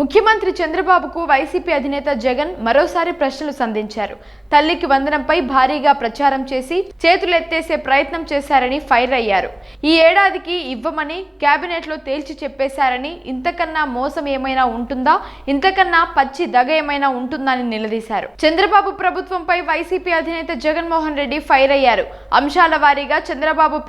ముఖ్యమంత్రి చంద్రబాబుకు వైసీపీ అధినేత జగన్ మరోసారి ప్రశ్నలు సంధించారు. తల్లికి వందనంపై భారీగా ప్రచారం చేసి చేతులెత్తేసే ప్రయత్నం చేశారని ఫైర్ అయ్యారు. ఈ ఏడాదికి ఇవ్వమని క్యాబినెట్లో తేల్చి చెప్పేశారని ఇంతకన్నా మోసం ఏమైనా ఉంటుందా? ఇంతకన్నా పచ్చి దగ ఏమైనా ఉంటుందా అని నిలదీశారు. చంద్రబాబు ప్రభుత్వంపై వైసీపీ అధినేత జగన్మోహన్ రెడ్డి ఫైర్ అయ్యారు. అంశాల వారీగా చంద్రబాబు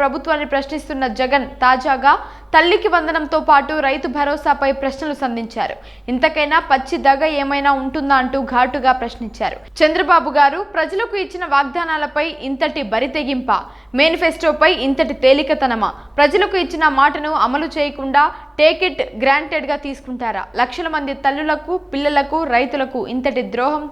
ప్రభుత్వాన్ని ప్రశ్నిస్తున్న జగన్ తాజాగా తల్లికి వందనంతో పాటు రైతు భరోసాపై ప్రశ్నలు సంధించారు. ఇంతకైనా పచ్చి దగ ఏమైనా ఉంటుందా అంటూ ఘాటుగా ప్రశ్నించారు. చంద్రబాబు గారు ప్రజలకు ఇచ్చిన వాగ్దానాలపై ఇంతటి బరితెగింప మేనిఫెస్టోపై ఇంతటి తేలికతనమా? ప్రజలకు ఇచ్చిన మాటను అమలు చేయకుండా టేక్ ఇట్ గ్రాంటెడ్గా తీసుకుంటారా? లక్షల మంది తల్లులకు పిల్లలకు రైతులకు ఇంతటి ద్రోహం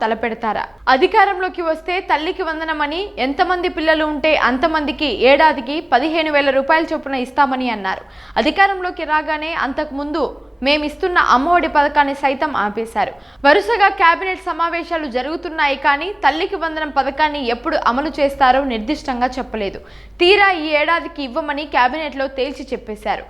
తలపెడతారా? అధికారంలోకి వస్తే తల్లికి వందనమని ఎంతమంది పిల్లలు ఉంటే అంతమందికి ఏడాదికి పదిహేను వేల రూపాయల చొప్పున ఇస్తామని అన్నారు. అధికారంలోకి రాగానే అంతకు ముందు మేమిస్తున్న అమ్మఒడి పథకాన్ని సైతం ఆపేశారు. వరుసగా కేబినెట్ సమావేశాలు జరుగుతున్నాయి కానీ తల్లికి వందనం పథకాన్ని ఎప్పుడు అమలు చేస్తారో నిర్దిష్టంగా చెప్పలేదు. తీరా ఈ ఏడాదికి ఇవ్వమని కేబినెట్లో తేల్చి చెప్పేశారు.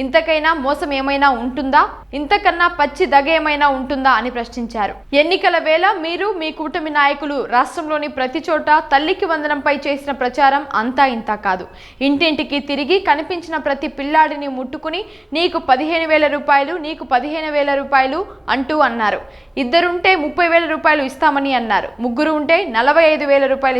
ఇంతకైనా మోసం ఏమైనా ఉంటుందా? ఇంతకన్నా పచ్చి దగ ఏమైనా ఉంటుందా అని ప్రశ్నించారు. ఎన్నికల వేళ మీరు మీ కూటమి నాయకులు రాష్ట్రంలోని ప్రతి చోట తల్లికి వందనంపై చేసిన ప్రచారం అంతా ఇంతా కాదు. ఇంటింటికి తిరిగి కనిపించిన ప్రతి పిల్లాడిని ముట్టుకుని నీకు పదిహేను వేల రూపాయలు నీకు పదిహేను వేల రూపాయలు అంటూ అన్నారు. ఇద్దరుంటే ముప్పై వేల రూపాయలు ఇస్తామని అన్నారు. ముగ్గురు ఉంటే నలభై ఐదు వేల రూపాయలు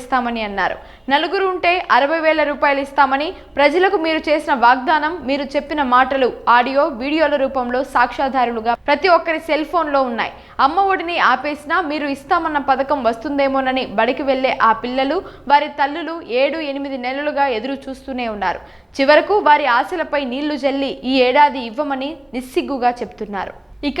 ఇస్తామని అన్నారు. నలుగురు ఉంటే అరవై వేల రూపాయలు ఇస్తామని ప్రజలకు మీరు చేసిన వాగ్దానం మీరు చెప్పిన మాటలు ఆడియో వీడియోల రూపంలో సాక్ష్యాధారులుగా ప్రతి ఒక్కరి సెల్ ఫోన్లో ఉన్నాయి. అమ్మ ఒడిని ఆపేసినా మీరు ఇస్తామన్న పథకం వస్తుందేమోనని బడికి వెళ్ళే ఆ పిల్లలు వారి తల్లులు ఏడు ఎనిమిది నెలలుగా ఎదురు చూస్తూనే ఉన్నారు. చివరకు వారి ఆశలపై నీళ్ళు జల్లి ఈ ఏడాది ఇవ్వమని నిస్సిగ్గుగా చెప్తున్నారు. ఇక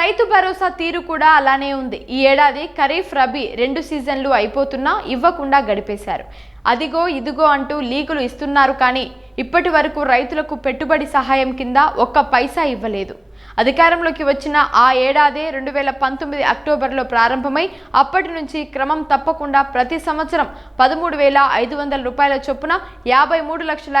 రైతు భరోసా తీరు కూడా అలానే ఉంది. ఈ ఏడాది ఖరీఫ్ రబీ రెండు సీజన్లు అయిపోతున్నా ఇవ్వకుండా గడిపేశారు. అదిగో ఇదిగో అంటూ లీకులు ఇస్తున్నారు కానీ ఇప్పటి వరకు రైతులకు పెట్టుబడి సహాయం కింద ఒక్క పైసా ఇవ్వలేదు. అధికారంలోకి వచ్చిన ఆ ఏడాదే రెండు వేల పంతొమ్మిది అక్టోబర్లో ప్రారంభమై అప్పటి నుంచి క్రమం తప్పకుండా ప్రతి సంవత్సరం పదమూడు వేల ఐదు వందల రూపాయల చొప్పున యాభై మూడు లక్షల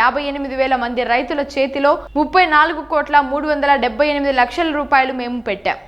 యాభై ఎనిమిది వేల మంది రైతుల చేతిలో ముప్పై నాలుగు కోట్ల మూడు వందల డెబ్బై ఎనిమిది లక్షల రూపాయలు మేము పెట్టాం.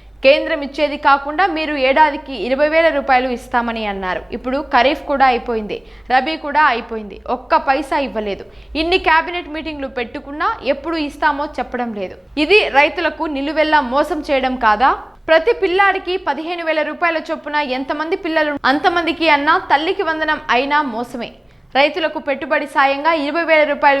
కేంద్రం ఇచ్చేది కాకుండా మీరు ఏడాదికి ఇరవై వేల రూపాయలు ఇస్తామని అన్నారు. ఇప్పుడు ఖరీఫ్ కూడా అయిపోయింది. రబీ కూడా అయిపోయింది. ఒక్క పైసా ఇవ్వలేదు. ఇన్ని కేబినెట్ మీటింగ్లు పెట్టుకున్నా ఎప్పుడు ఇస్తామో చెప్పడం లేదు. ఇది రైతులకు నిలువెల్లా మోసం చేయడం కాదా? ప్రతి పిల్లాడికి పదిహేను వేల రూపాయల చొప్పున ఎంతమంది పిల్లలు అంతమందికి అన్నా తల్లికి వందనం అయినా మోసమే. రైతులకు పెట్టుబడి సాయంగా ఇరవై వేల రూపాయలు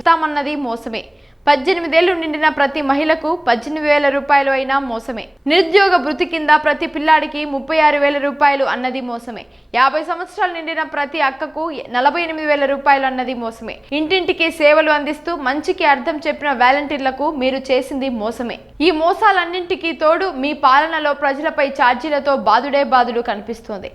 ఇస్తామన్నది మోసమే. పద్దెనిమిదేళ్ళు నిండిన ప్రతి మహిళకు పద్దెనిమిది వేల రూపాయలు అయినా మోసమే. నిరుద్యోగ భృతి కింద ప్రతి పిల్లాడికి ముప్పై ఆరు వేల రూపాయలు అన్నది మోసమే. యాభై సంవత్సరాలు నిండిన ప్రతి అక్కకు నలభై ఎనిమిది వేల రూపాయలు అన్నది మోసమే. ఇంటింటికి సేవలు అందిస్తూ మంచికి అర్థం చెప్పిన వాలంటీర్లకు మీరు చేసింది మోసమే. ఈ మోసాలన్నింటికీ తోడు మీ పాలనలో ప్రజలపై ఛార్జీలతో బాదుడే బాదుడు కనిపిస్తోంది.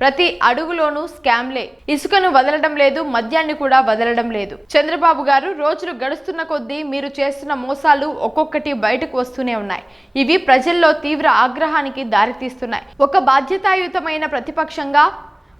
ప్రతి అడుగులోనూ స్కామ్లే. ఇసుకను వదలడం లేదు మద్యాన్ని కూడా వదలడం లేదు. చంద్రబాబు గారు రోజులు గడుస్తున్న కొద్దీ మీరు చేస్తున్న మోసాలు ఒక్కొక్కటి బయటకు వస్తూనే ఉన్నాయి. ఇవి ప్రజల్లో తీవ్ర ఆగ్రహానికి దారితీస్తున్నాయి. ఒక బాధ్యతాయుతమైన ప్రతిపక్షంగా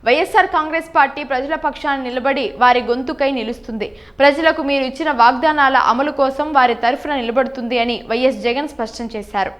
వైఎస్ఆర్ కాంగ్రెస్ పార్టీ ప్రజల పక్షాన నిలబడి వారి గొంతుకై నిలుస్తుంది. ప్రజలకు మీరు ఇచ్చిన వాగ్దానాల అమలు కోసం వారి తరఫున నిలబడుతుంది అని వైఎస్ జగన్ స్పష్టం చేశారు.